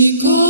你不